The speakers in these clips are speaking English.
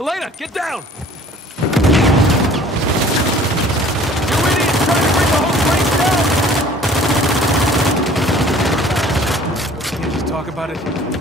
Elena, get down! Talk about it?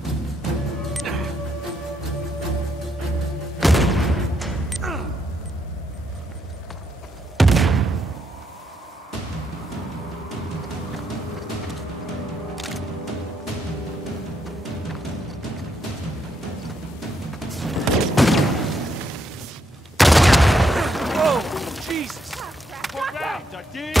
Put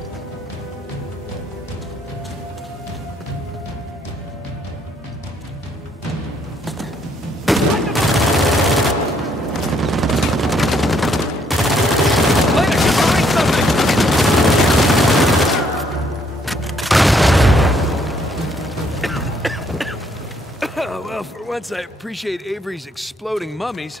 well, for once I appreciate Avery's exploding mummies.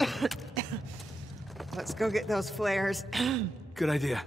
Let's go get those flares. Good idea.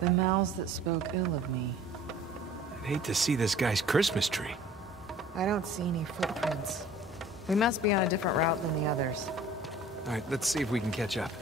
the mouths that spoke ill of me. I'd hate to see this guy's Christmas tree. I don't see any footprints. We must be on a different route than the others. All right, let's see if we can catch up.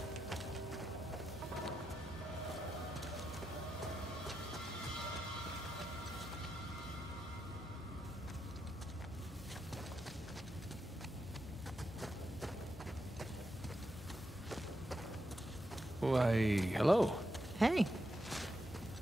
Why, hello. Hey.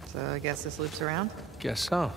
So I guess this loops around? Guess so.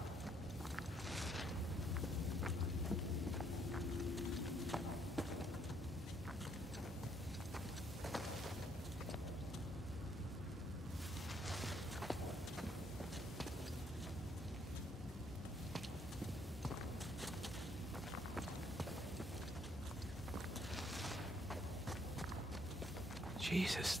Jesus.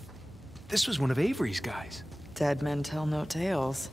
This was one of Avery's guys. Dead men tell no tales.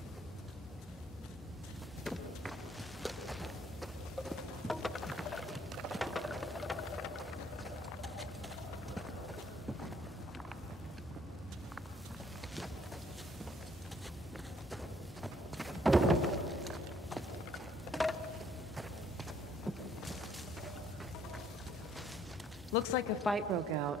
Looks like a fight broke out.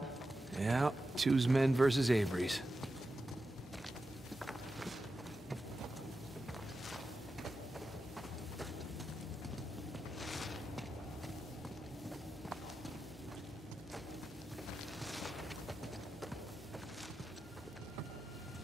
Yeah, Tew's men versus Avery's.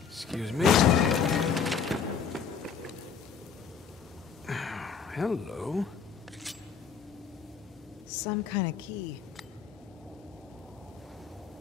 Excuse me. Hello. Some kind of key.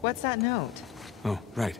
What's that note? Oh, right.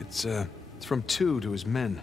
It's, uh, it's from Tew to his men.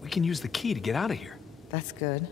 We can use the key to get out of here. That's good.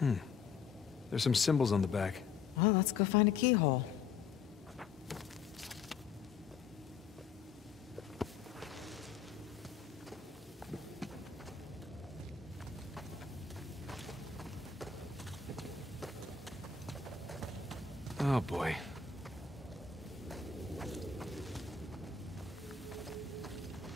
Hmm. There's some symbols on the back. Well, let's go find a keyhole.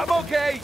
I'm okay.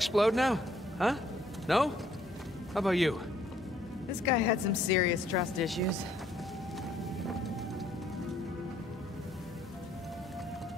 Explode now? Huh? No? How about you? This guy had some serious trust issues.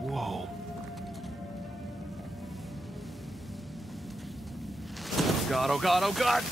Whoa. Oh god, oh god, oh god!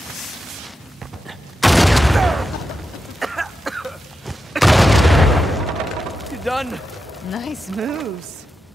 You're done? Nice moves.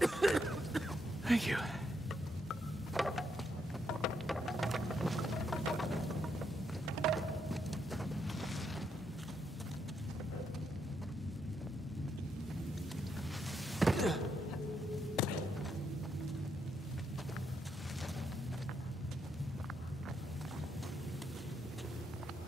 Thank you.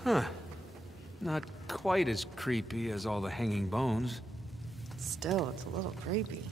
Huh. Not quite as creepy as all the hanging bones. Still, it's a little creepy.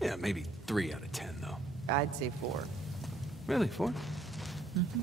Yeah, maybe three out of ten, though. I'd say four. Really, 4 mm -hmm.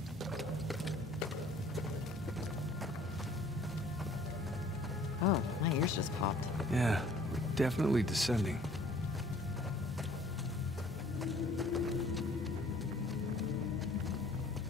Oh, my ears just popped. Yeah, we're definitely descending.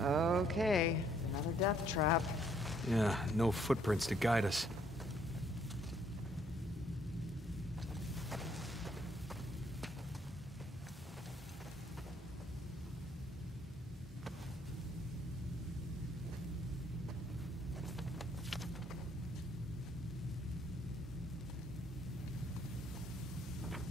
Okay, another death trap. Yeah, no footprints to guide us.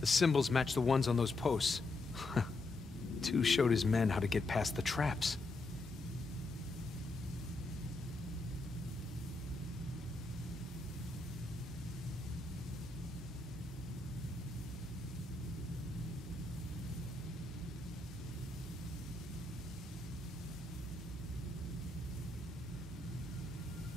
The symbols match the ones on those posts. Tew showed his men how to get past the traps.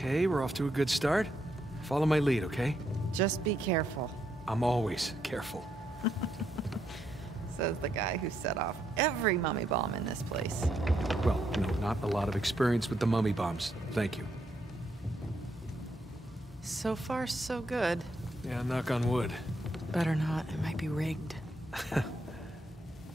Okay, we're off to a good start. Follow my lead, okay? Just be careful, I'm always careful. says the guy who set off every mummy bomb in this place. Well, no, not a lot of experience with the mummy bombs. Thank you. So far, so good. Yeah, knock on wood. Better not, it might be rigged.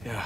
Yeah.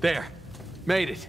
There. Made it.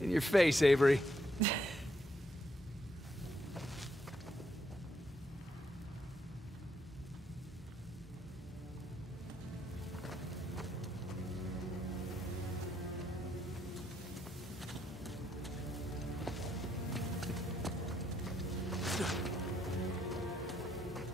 In your face, Avery.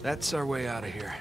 That's our way out of here.